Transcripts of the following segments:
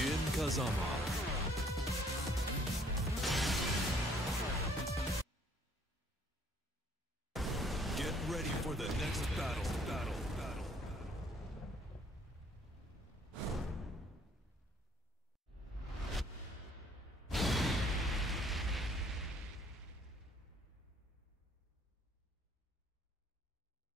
Jin Kazama.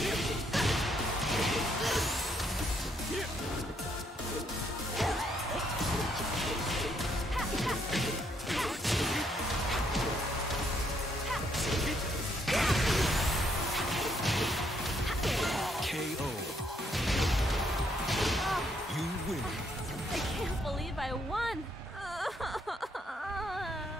Here.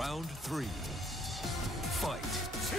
Round three. Fight. Two.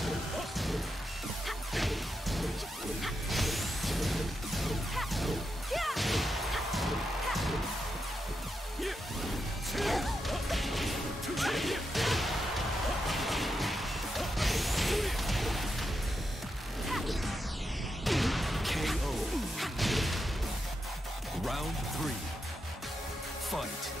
fight.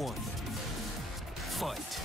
One. Fight.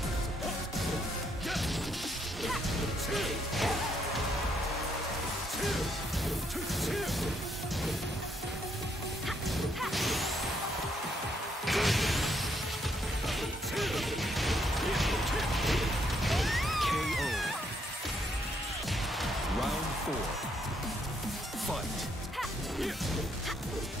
はっ!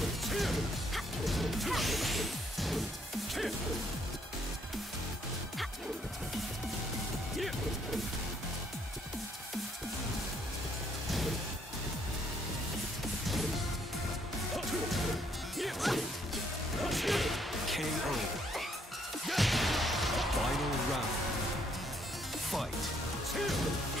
two.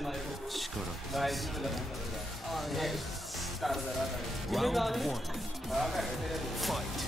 하지 말고 나의 힘을 나가자 아예 따라다 나가 Round one. 나가 Fight.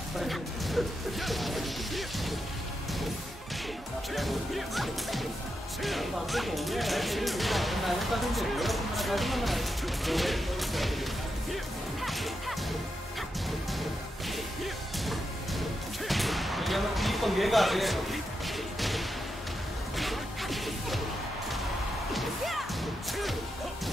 얘가 뒤에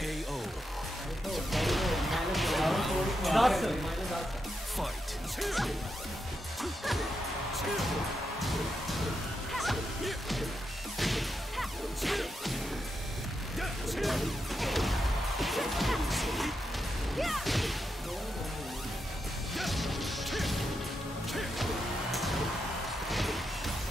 KO. Fight.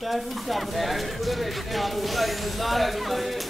Tag uns Kampf. Ja, ich würde nicht. Ja, oder in den Laden.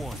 1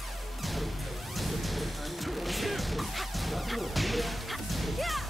やあ!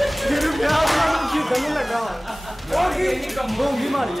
پھر لگا اور ماری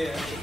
Yeah.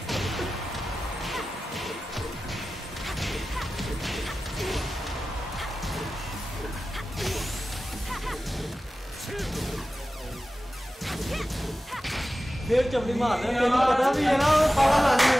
پھر چپڑی مار رہے تینوں پتا بھی ہے نا وہ پاوا لانی ہے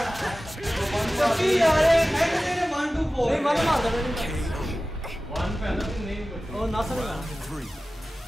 چپڑی یار میں کہتے ہیں 1 2 4 نہیں 1 مار دے 1 پہ نا نہیں پڑتا او نہ سمجھ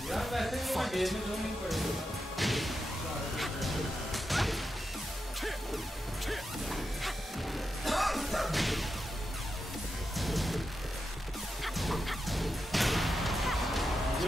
یار ویسے میں ڈیمیج نہیں پڑتا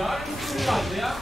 Di Padang Layang.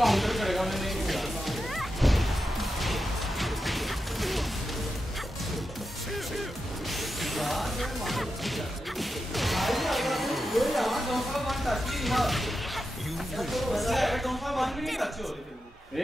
کاؤنٹر کرے گا میں نہیں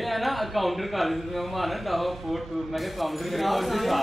ہے نا کاؤنٹر کر دیتے میں مارا ڈاوا فور ٹو میں کہ کاؤنٹر کرے گا اور سے کھا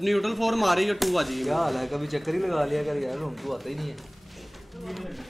نیوٹرل فور مارے یا ٹو باجی کیا حال ہے کبھی چکر ہی لگا لیا کر یار ہم تو آتا ہی نہیں ہے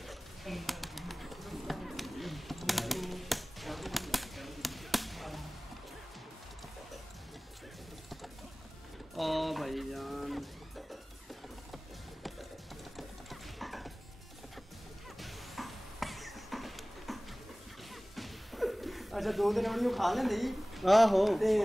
ਅੱਛਾ ਦੋ ਦਿਨ ਉਹਨੂੰ ਖਾ ਲੈਂਦੇ ਜੀ। ਆਹੋ ਤੇ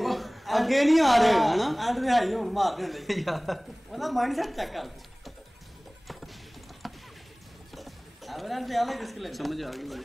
ਅੱਗੇ ਨਹੀਂ ਆ ਰਹੇ ਹਨਾ ਐਂਡ ਤੇ ਹਾਈ ਹੁਣ ਮਾਰ ਦਿੰਦੇ ਉਹਦਾ ਮਾਈਂਡ ਸੈਟ ਚੈੱਕ ਕਰ ਆਵਰਾਂ ਤੇ ਆਲੇ ਡਿਸਕ ਲੈ ਸਮਝ ਆ ਗਈ ਮੈਨੂੰ।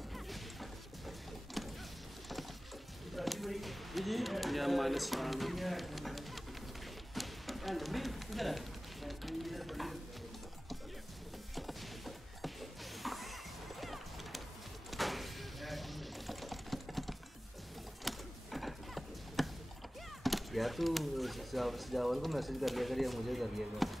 جاول کو میسج کر دیا کر یا مجھے کر دیا کر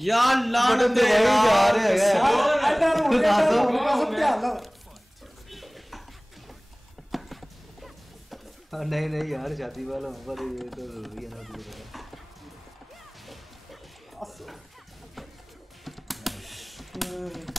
یا لان دے جا رہے ہیں۔ ہاں، نہیں نہیں یار شادی والا یہ تو ضروری ہے نا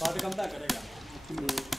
بات کم کرے گا۔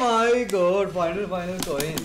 my god final final coin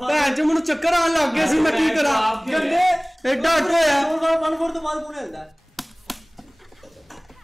ਭੈਣ ਜੀ ਮੈਨੂੰ ਚੱਕਰ ਆਣ ਲੱਗ ਗਿਆ ਸੀ ਮੈਂ ਕੀ ਕਰਾਂ? ਕੰਦੇ ਐਡਾ ਆਟੋ ਆ 144 ਤੋਂ ਬਾਅਦ ਕੋਣ ਹਿਲਦਾ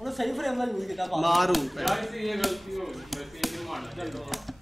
ਉਹਨੇ ਸਹੀ ਫਰੇਮ ਵਾਲੀ ਮੂਵ ਕੀਤਾ ਮਾਰੂ। ਯਾਰ ਇਹ ਗਲਤੀ ਹੋ ਗਈ ਮੈਂ ਤੇ ਇਹ ਮਾਰਨਾ ਚਾਹੀਦਾ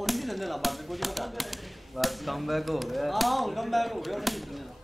언제 전에 나 만들고 싶지 않아? 나 덤벨고 왜? 아, 덤벨고 왜 하는지 몰라.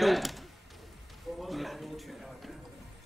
ڈالو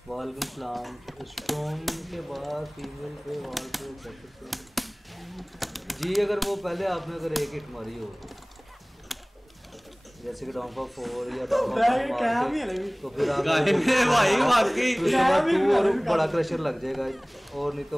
وعلیکم السلام۔ اسٹون کے بعد فیمیل پہ وال پہ جی اگر وہ پہلے آپ نے اگر ایک ہٹ ماری ہو۔ جیسے کہ ڈاؤن کا فور یا تو پھر آپ بڑا کریشر لگ جائے گا۔ اور نہیں تو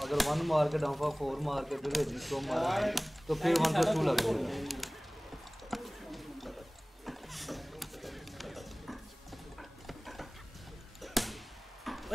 اگر ون مار کے ڈاؤن کا فور مار کے پھر رجسٹر مارا تو پھر ون پلس ٹو لگ جائے گا۔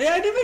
ڈوم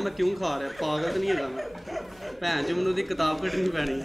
میں کیوں کھا رہا پاگل نہیں کتاب کٹنی پی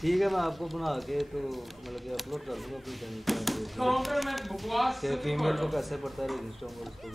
ٹھیک ہے میں آپ کو بنا کے تو مطلب کہ اپلوڈ کر دوں گا اپنی چینل پہ فیمیل کو کیسے پڑتا ہے رجسٹر اور اس کو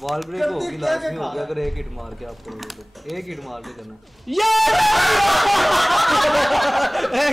وال بریک ہوگی لازمی ہوگی۔ اگر ایک ہٹ مار کے آپ کرو گے تو۔ ایک ہٹ مار کے کرنا۔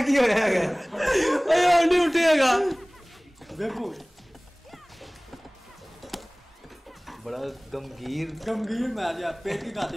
کی ہویا گیا نہیں اٹھے گا۔ دیکھو۔ بڑا گمگیر۔ گمگیر میں آ جا پیٹ کی کھاتے